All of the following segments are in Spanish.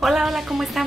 Bueno,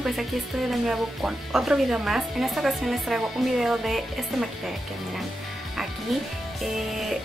pues aquí estoy de nuevo con otro video más. En esta ocasión les traigo un video de este maquillaje que miran aquí. Eh,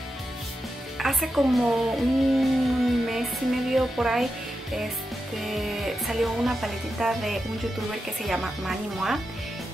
hace como un mes y medio por ahí este, salió una paletita de un youtuber que se llama Manimoa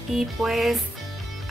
y pues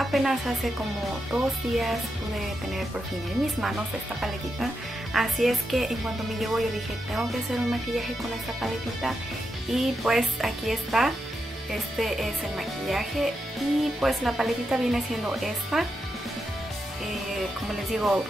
apenas hace como dos días pude tener por fin en mis manos esta paletita. Así es que en cuanto me llegó yo dije tengo que hacer un maquillaje con esta paletita y pues aquí está. Este es el maquillaje. Y pues la paletita viene siendo esta. Eh, como les digo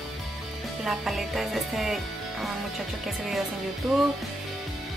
la paleta es de este ah, muchacho que hace videos en youtube.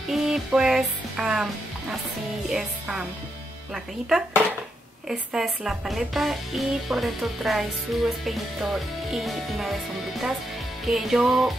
Y pues así es la cajita esta es la paleta y por dentro trae su espejito y nueve sombritas que yo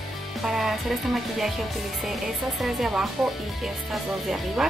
para hacer este maquillaje utilicé esas tres de abajo y estas dos de arriba.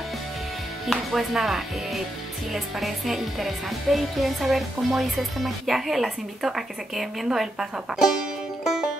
Y pues nada, eh, si les parece interesante y quieren saber cómo hice este maquillaje, las invito a que se queden viendo el paso a paso.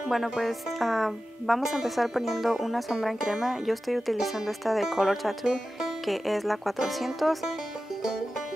Bueno, pues ah, vamos a empezar poniendo una sombra en crema. Yo estoy utilizando esta de Color Tattoo, que es la 400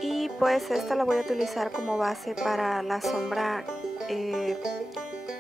y pues esta la voy a utilizar como base para la sombra eh,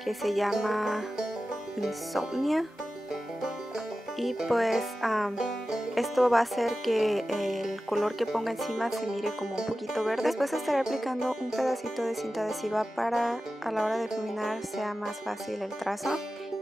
que se llama Insomnia. Y pues esto va a hacer que el color que ponga encima se mire como un poquito verde. Después estaré aplicando un pedacito de cinta adhesiva para a la hora de difuminar sea más fácil el trazo.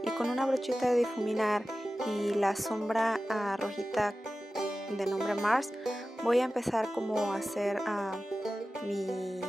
Y con una brochita de difuminar y la sombra ah, rojita de nombre Mars voy a empezar como a hacer ah, mi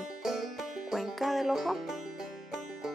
cuenca del ojo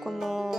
como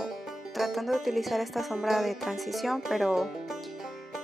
tratando de utilizar esta sombra de transición pero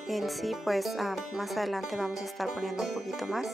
en sí pues ah, más adelante vamos a estar poniendo un poquito más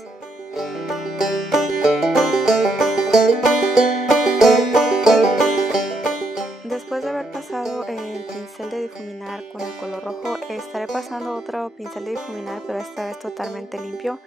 pincel de difuminar con el color rojo, estaré pasando otro pincel de difuminar, pero esta vez totalmente limpio,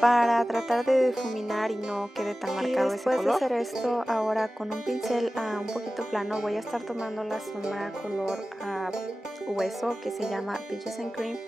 para tratar de difuminar y no quede tan marcado ese color. Después de hacer esto, ahora con un pincel uh, un poquito plano, voy a estar tomando la sombra color uh, hueso que se llama Peaches and Cream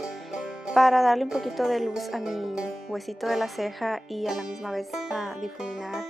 para darle un poquito de luz a mi huesito de la ceja y a la misma vez uh, difuminar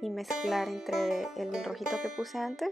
y mezclar entre el rojito que puse antes.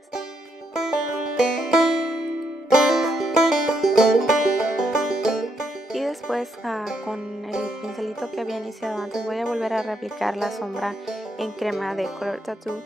Y después ah, con el pincelito que había iniciado antes voy a volver a replicar la sombra en crema de Color Tattoo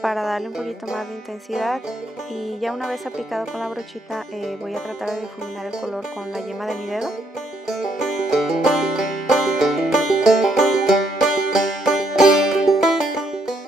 para darle un poquito más de intensidad. Y ya una vez aplicado con la brochita eh, voy a tratar de difuminar el color con la yema de mi dedo.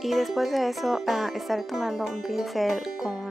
Y después de eso ah, estaré tomando un pincel con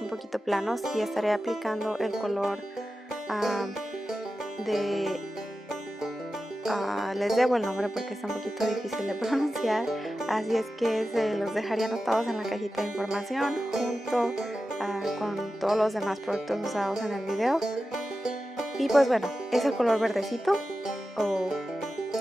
un poquito planos y estaré aplicando el color ah, de ah, les debo el nombre porque es un poquito difícil de pronunciar así es que se los dejaré anotados en la cajita de información junto con todos los demás productos usados en el video. Y pues bueno es el color verdecito o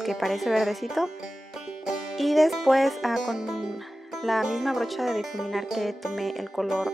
que parece verdecito y después con la misma brocha de difuminar que tomé el color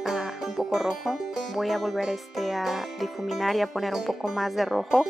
un poco rojo. Voy a volver este a difuminar y a poner un poco más de rojo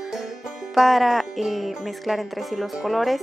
para eh, mezclar entre sí los colores.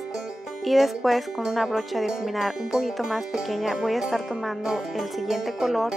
Y después con una brocha de difuminar un poquito más pequeña voy a estar tomando el siguiente color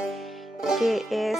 que es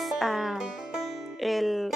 el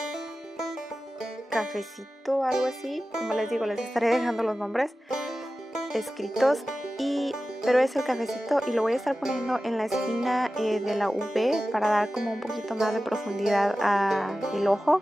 cafecito algo así como les digo les estaré dejando los nombres escritos. Y pero es el cafecito y lo voy a estar poniendo en la esquina eh, de la V para dar como un poquito más de profundidad al ojo.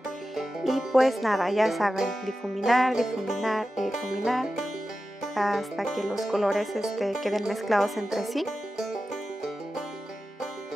Y pues nada ya saben difuminar difuminar difuminar hasta que los colores este, queden mezclados entre sí.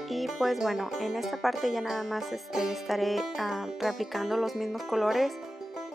Y pues bueno en esta parte ya nada más este, estaré uh, replicando los mismos colores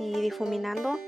y difuminando.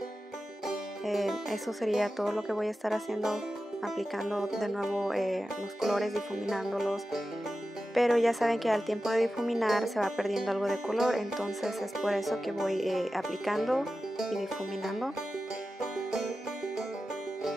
Eh, eso sería todo lo que voy a estar haciendo aplicando de nuevo eh, los colores difuminándolos. Pero ya saben que al tiempo de difuminar se va perdiendo algo de color entonces es por eso que voy eh, aplicando y difuminando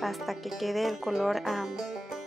hasta que quede el color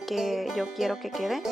que yo quiero que quede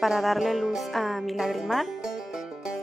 para darle luz a mi lagrimal.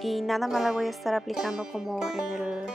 Y nada más la voy a estar aplicando como en el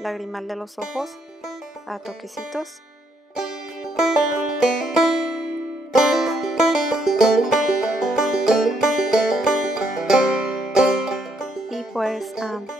lagrimal de los ojos a toquecitos. Y pues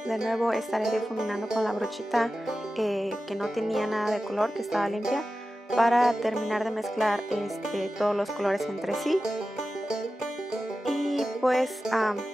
de nuevo estaré difuminando con la brochita eh, que no tenía nada de color que estaba limpia para terminar de mezclar este, todos los colores entre sí y pues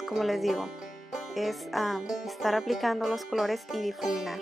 como les digo es estar aplicando los colores y difuminar.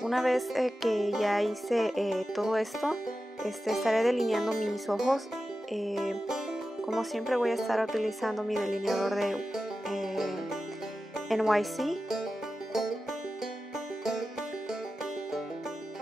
Una vez eh, que ya hice eh, todo esto, este, estaré delineando mis ojos. Eh, como siempre voy a estar utilizando mi delineador de NYC.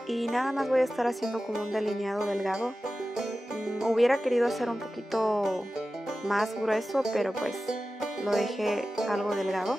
Y nada más voy a estar haciendo como un delineado delgado. Mm, hubiera querido hacer un poquito más grueso, pero pues lo dejé algo delgado.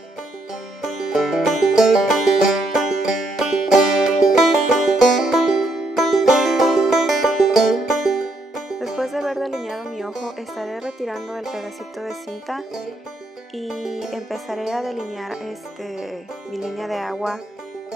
Después de haber delineado mi ojo, estaré retirando el pedacito de cinta y empezaré a delinear este, mi línea de agua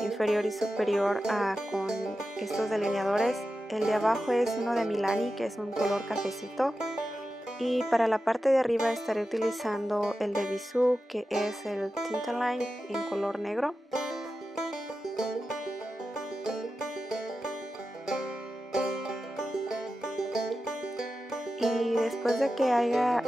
inferior y superior ah, con estos delineadores. El de abajo es uno de Milani, que es un color cafecito y para la parte de arriba estaré utilizando el de Bisú que es el Tintaline en color negro. Y después de que haya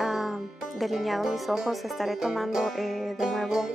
delineado mis ojos estaré tomando eh, de nuevo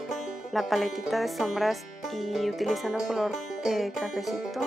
la paletita de sombras y utilizando color eh, cafecito.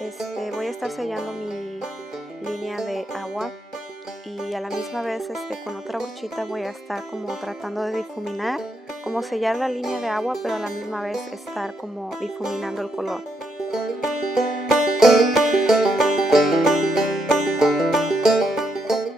Este, voy a estar sellando mi línea de agua y a la misma vez este, con otra brochita voy a estar como tratando de difuminar, como sellar la línea de agua, pero a la misma vez estar como difuminando el color.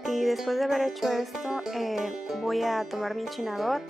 Y después de haber hecho esto, eh, voy a tomar mi enchinador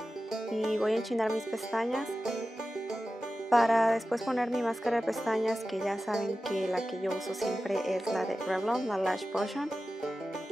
y voy a enchinar mis pestañas para después poner mi máscara de pestañas que ya saben que la que yo uso siempre es la de Revlon, la Lash Potion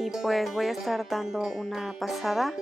y pues voy a estar dando una pasada.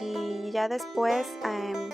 Y ya después em,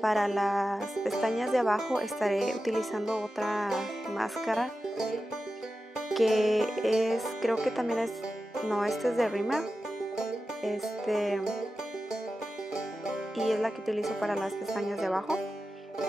para las pestañas de abajo estaré utilizando otra máscara que es creo que también es no este es de Rimmel este y es la que utilizo para las pestañas de abajo.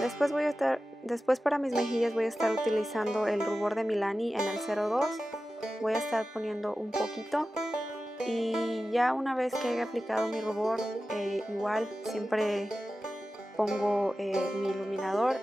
Después voy a estar después para mis mejillas voy a estar utilizando el rubor de Milani en el 02 voy a estar poniendo un poquito y ya una vez que haya aplicado mi rubor eh, igual siempre pongo eh, mi iluminador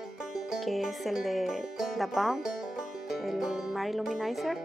que es el de The Balm el My Illuminizer.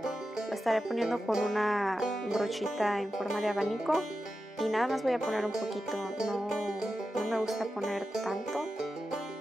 Lo estaré poniendo con una brochita en forma de abanico y nada más voy a poner un poquito no, no me gusta poner tanto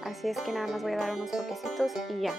así es que nada más voy a dar unos toquecitos y ya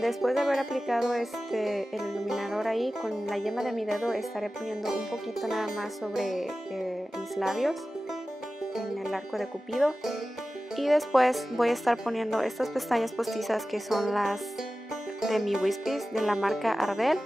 Después de haber aplicado este, el iluminador ahí, con la yema de mi dedo estaré poniendo un poquito nada más sobre eh, mis labios en el arco de cupido. Y después voy a estar poniendo estas pestañas postizas que son las de mi Wispies de la marca Ardell.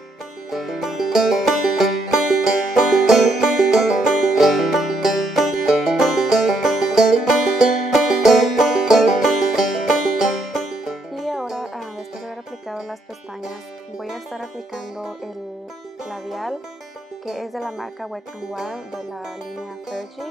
Que es de la marca Wet n Wild de la línea Fergie.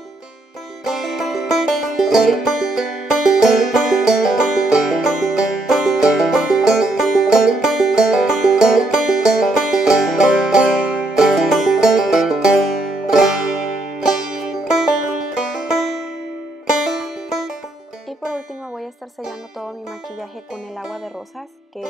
Y por último voy a estar sellando todo mi maquillaje con el agua de rosas que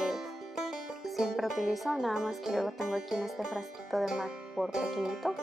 siempre utilizo, nada más que yo lo tengo aquí en este frasquito de MAC por pequeñito.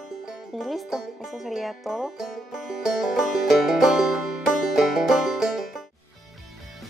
Y listo, eso sería todo.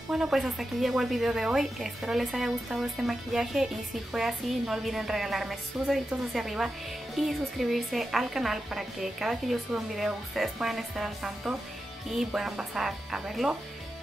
Bueno, pues hasta aquí llegó el video de hoy. Espero les haya gustado este maquillaje y si fue así, no olviden regalarme sus deditos hacia arriba y suscribirse al canal para que cada que yo suba un video ustedes puedan estar al tanto y puedan pasar a verlo.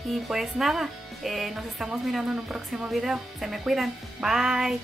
Y pues nada, eh, nos estamos mirando en un próximo video. Se me cuidan. Bye.